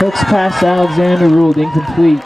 Hooks past Alexander ruled incomplete.